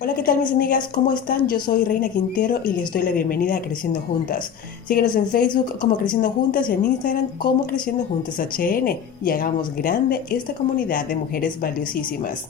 Hola, ¿qué tal mis amigas? ¿Cómo están? Yo soy Reina Quintero y les doy la bienvenida a Creciendo Juntas. Síguenos en Facebook como Creciendo Juntas y en Instagram como Creciendo Juntas HN y hagamos grande esta comunidad de mujeres valiosísimas.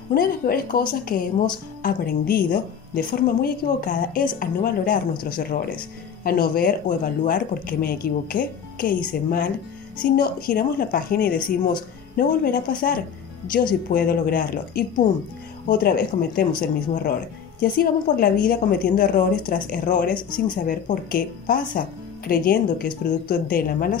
Una de las peores cosas que hemos aprendido de forma muy equivocada es a no valorar nuestros errores, a no ver o evaluar por qué me equivoqué, qué hice mal, sino giramos la página y decimos, no volverá a pasar, yo sí puedo lograrlo y ¡pum! Otra vez cometemos el mismo error. Y así vamos por la vida cometiendo errores tras errores sin saber por qué pasa, creyendo que es producto de la mala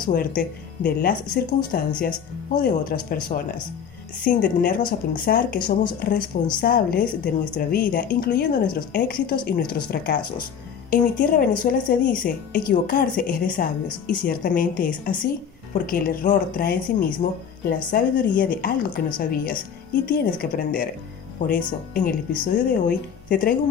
suerte, de las circunstancias o de otras personas, sin detenernos a pensar que somos responsables de nuestra vida, incluyendo nuestros éxitos y nuestros fracasos. En mi tierra Venezuela se dice, equivocarse es de sabios, y ciertamente es así, porque el error trae en sí mismo la sabiduría de algo que no sabías y tienes que aprender. Por eso, en el episodio de hoy te traigo un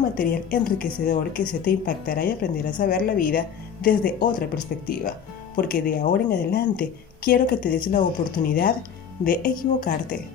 material enriquecedor que se te impactará y aprenderás a ver la vida desde otra perspectiva, porque de ahora en adelante quiero que te des la oportunidad de equivocarte.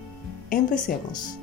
Empecemos.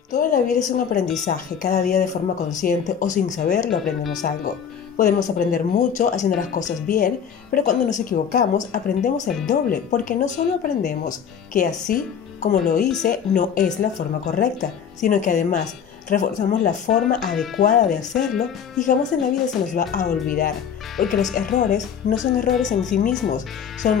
Toda la vida es un aprendizaje, cada día de forma consciente o sin saberlo aprendemos algo. Podemos aprender mucho haciendo las cosas bien, pero cuando nos equivocamos aprendemos el doble, porque no solo aprendemos que así como lo hice no es la forma correcta, sino que además reforzamos la forma adecuada de hacerlo y jamás en la vida se nos va a olvidar, porque los errores no son errores en sí mismos, son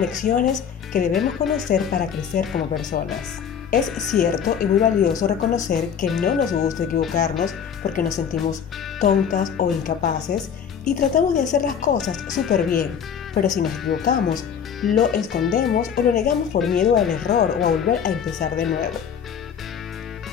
lecciones que debemos conocer para crecer como personas. Es cierto y muy valioso reconocer que no nos gusta equivocarnos porque nos sentimos tontas o incapaces y tratamos de hacer las cosas súper bien, pero si nos equivocamos lo escondemos o lo negamos por miedo al error o a volver a empezar de nuevo.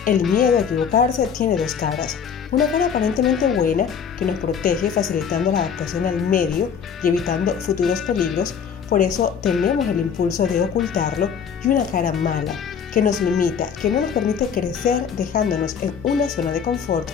El miedo a equivocarse tiene dos caras. Una cara aparentemente buena que nos protege facilitando la adaptación al medio y evitando futuros peligros, por eso tenemos el impulso de ocultarlo, y una cara mala que nos limita, que no nos permite crecer dejándonos en una zona de confort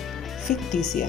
ficticia.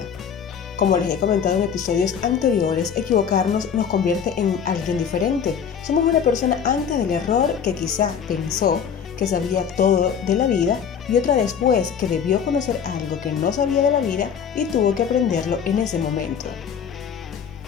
Como les he comentado en episodios anteriores, equivocarnos nos convierte en alguien diferente. Somos una persona antes del error que quizá pensó que sabía todo de la vida y otra después que debió conocer algo que no sabía de la vida y tuvo que aprenderlo en ese momento.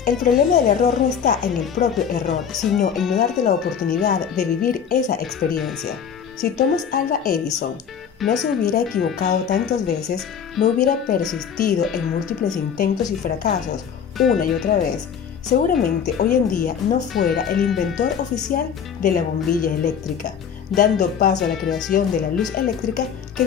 El problema del error no está en el propio error, sino en no darte la oportunidad de vivir esa experiencia. Si Thomas Alva Edison no se hubiera equivocado tantas veces, no hubiera persistido en múltiples intentos y fracasos una y otra vez, seguramente hoy en día no fuera el inventor oficial de la bombilla eléctrica, dando paso a la creación de la luz eléctrica que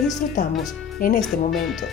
disfrutamos en este momento.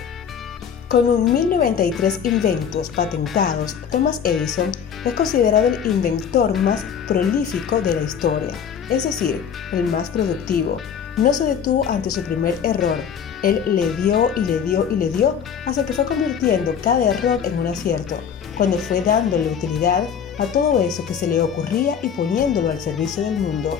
Con un 1093 inventos patentados, Thomas Edison es considerado el inventor más prolífico de la historia, es decir, el más productivo, no se detuvo ante su primer error. Él le dio y le dio y le dio hasta que fue convirtiendo cada error en un acierto, cuando fue dándole utilidad a todo eso que se le ocurría y poniéndolo al servicio del mundo.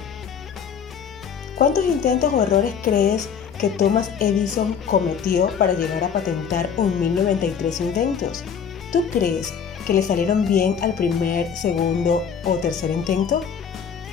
¿Cuántos intentos o errores crees que Thomas Edison cometió para llegar a patentar un 1093 inventos? ¿Tú crees que le salieron bien al primer, segundo o tercer intento?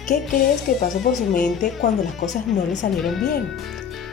¿Qué crees que pasó por su mente cuando las cosas no le salieron bien?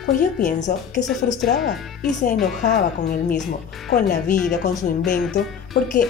Pues yo pienso que se frustraba y se enojaba con él mismo, con la vida, con su invento, porque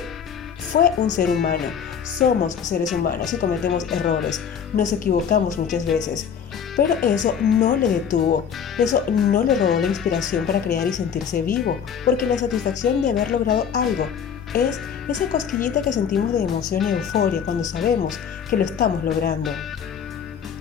fue un ser humano. Somos seres humanos y cometemos errores, nos equivocamos muchas veces, pero eso no le detuvo, eso no le robó la inspiración para crear y sentirse vivo, porque la satisfacción de haber logrado algo es esa cosquillita que sentimos de emoción y euforia cuando sabemos que lo estamos logrando.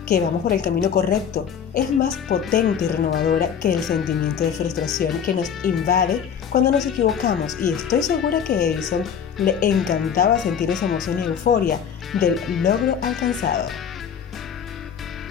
Que vamos por el camino correcto es más potente y renovadora que el sentimiento de frustración que nos invade cuando nos equivocamos y estoy segura que a Edison le encantaba sentir esa emoción y euforia del logro alcanzado.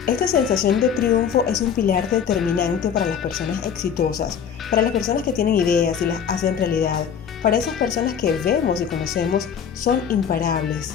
Esta sensación de triunfo es un pilar determinante para las personas exitosas, para las personas que tienen ideas y las hacen realidad, para esas personas que vemos y conocemos son imparables.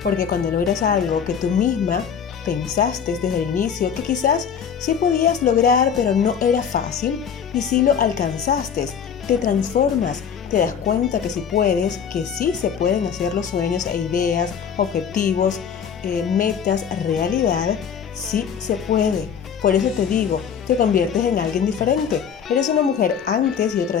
Porque cuando logras algo que tú misma pensaste desde el inicio que quizás sí podías lograr pero no era fácil y si lo alcanzaste, te transformas, te das cuenta que si puedes, que sí se pueden hacer los sueños e ideas, objetivos, eh, metas, realidad, sí se puede. Por eso te digo, te conviertes en alguien diferente. Eres una mujer antes y otra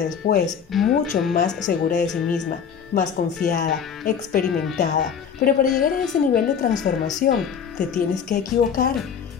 después, mucho más segura de sí misma, más confiada, experimentada. Pero para llegar a ese nivel de transformación, te tienes que equivocar.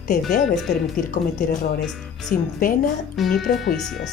Te debes permitir cometer errores, sin pena ni prejuicios.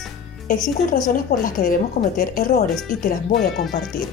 Existen razones por las que debemos cometer errores y te las voy a compartir.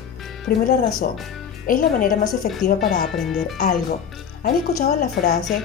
Primera razón, es la manera más efectiva para aprender algo. ¿Han escuchado la frase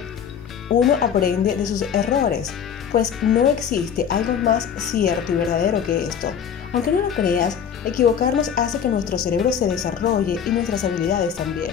uno aprende de sus errores, pues no existe algo más cierto y verdadero que esto. Aunque no lo creas, equivocarnos hace que nuestro cerebro se desarrolle y nuestras habilidades también.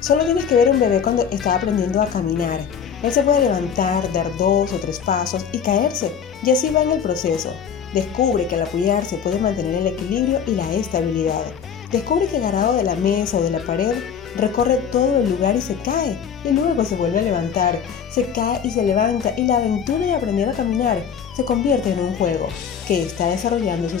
Solo tienes que ver un bebé cuando está aprendiendo a caminar. Él se puede levantar, dar dos o tres pasos y caerse, y así va en el proceso. Descubre que al apoyarse puede mantener el equilibrio y la estabilidad. Descubre que agarrado de la mesa o de la pared recorre todo el lugar y se cae, y luego se vuelve a levantar, se cae y se levanta, y la aventura de aprender a caminar se convierte en un juego que está desarrollando su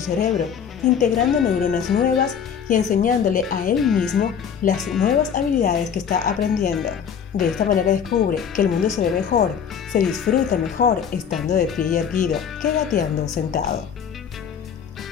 cerebro, integrando neuronas nuevas y enseñándole a él mismo las nuevas habilidades que está aprendiendo. De esta manera descubre que el mundo se ve mejor, se disfruta mejor estando de pie y erguido que gateando sentado.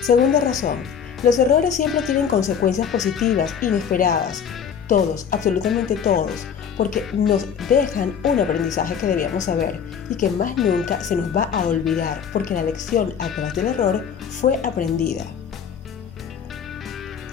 Segunda razón, los errores siempre tienen consecuencias positivas, inesperadas, todos, absolutamente todos, porque nos dejan un aprendizaje que debíamos saber y que más nunca se nos va a olvidar, porque la lección atrás del error fue aprendida.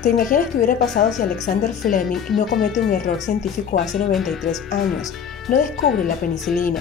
¿Te imaginas qué hubiera pasado si Alexander Fleming no comete un error científico hace 93 años? No descubre la penicilina.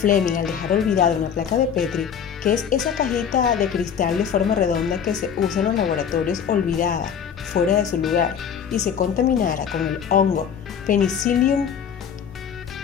Fleming, al dejar olvidada una placa de Petri, que es esa cajita de cristal de forma redonda que se usa en los laboratorios olvidada, fuera de su lugar y se contaminara con el hongo Penicillium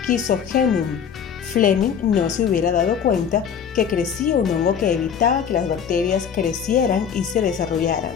Chisogenum, Fleming no se hubiera dado cuenta que crecía un hongo que evitaba que las bacterias crecieran y se desarrollaran.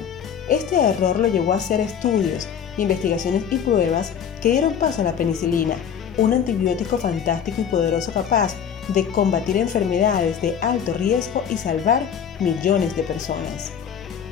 Este error lo llevó a hacer estudios, investigaciones y pruebas que dieron paso a la penicilina, un antibiótico fantástico y poderoso capaz de combatir enfermedades de alto riesgo y salvar millones de personas.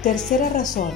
Tercera razón,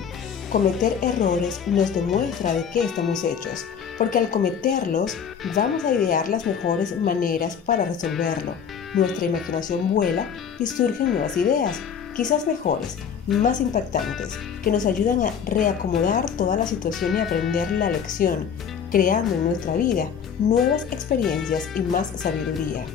Cometer errores nos demuestra de qué estamos hechos, porque al cometerlos vamos a idear las mejores maneras para resolverlo. Nuestra imaginación vuela y surgen nuevas ideas, quizás mejores, más impactantes, que nos ayudan a reacomodar toda la situación y aprender la lección, creando en nuestra vida nuevas experiencias y más sabiduría.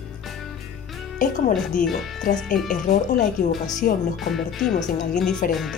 Es como les digo, tras el error o la equivocación nos convertimos en alguien diferente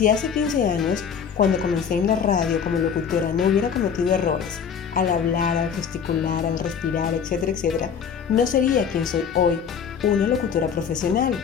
si hace 15 años, cuando comencé en la radio como locutora, no hubiera cometido errores al hablar, al gesticular, al respirar, etcétera, etcétera, no sería quien soy hoy, una locutora profesional.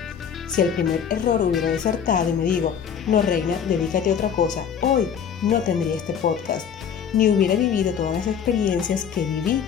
Si el primer error hubiera desertado y me digo, no reina, dedícate a otra cosa, hoy no tendría este podcast, ni hubiera vivido todas las experiencias que viví,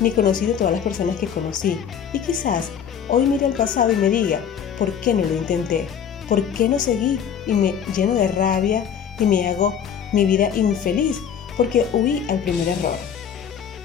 ni conocido todas las personas que conocí, y quizás hoy mire al pasado y me diga, ¿por qué no lo intenté? ¿Por qué no seguí? Y me lleno de rabia y me hago mi vida infeliz porque huí al primer error.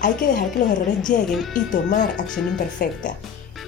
Hay que dejar que los errores lleguen y tomar acción imperfecta.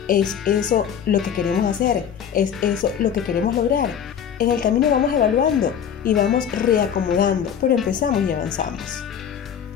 ¿Es eso lo que queremos hacer? ¿Es eso lo que queremos lograr? En el camino vamos evaluando y vamos reacomodando, pero empezamos y avanzamos.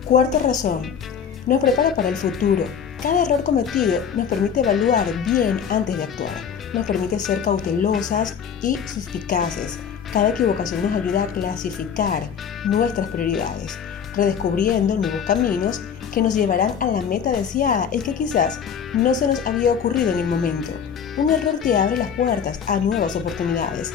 Cuarta razón, nos prepara para el futuro. Cada error cometido nos permite evaluar bien antes de actuar nos permite ser cautelosas y suspicaces. Cada equivocación nos ayuda a clasificar nuestras prioridades, redescubriendo nuevos caminos que nos llevarán a la meta deseada y que quizás no se nos había ocurrido en el momento. Un error te abre las puertas a nuevas oportunidades.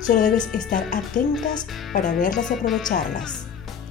Solo debes estar atentas para verlas y aprovecharlas.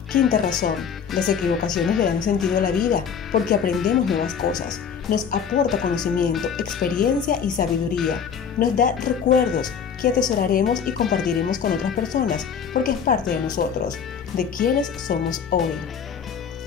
Quinta razón, las equivocaciones le dan sentido a la vida porque aprendemos nuevas cosas nos aporta conocimiento, experiencia y sabiduría. Nos da recuerdos que atesoraremos y compartiremos con otras personas porque es parte de nosotros, de quienes somos hoy.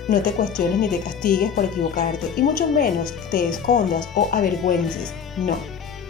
No te cuestiones ni te castigues por equivocarte y mucho menos te escondas o avergüences. No,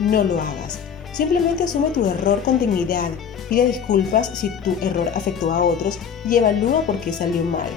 no lo hagas. Simplemente asume tu error con dignidad, pide disculpas si tu error afectó a otros y evalúa por qué salió mal.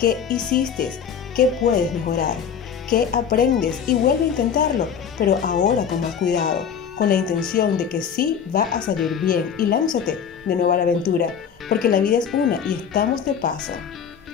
¿Qué hiciste? ¿Qué puedes mejorar? Que aprendes y vuelve a intentarlo, pero ahora con más cuidado, con la intención de que sí va a salir bien y lánzate de nuevo a la aventura, porque la vida es una y estamos de paso.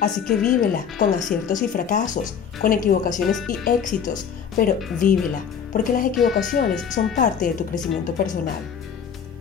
Así que vívela con aciertos y fracasos, con equivocaciones y éxitos, pero vívela, porque las equivocaciones son parte de tu crecimiento personal.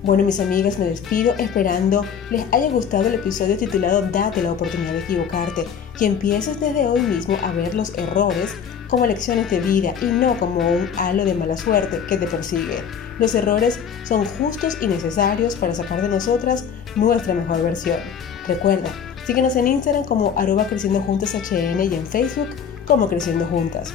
Bueno, mis amigas, me despido esperando les haya gustado el episodio titulado Date la oportunidad de equivocarte y empieces desde hoy mismo a ver los errores como lecciones de vida y no como un halo de mala suerte que te persigue. Los errores son justos y necesarios para sacar de nosotras nuestra mejor versión. Recuerda, síguenos en Instagram como arroba creciendo juntas y en Facebook como creciendo juntas.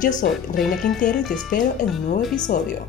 Yo soy Reina Quintero y te espero en un nuevo episodio.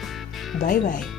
Bye bye.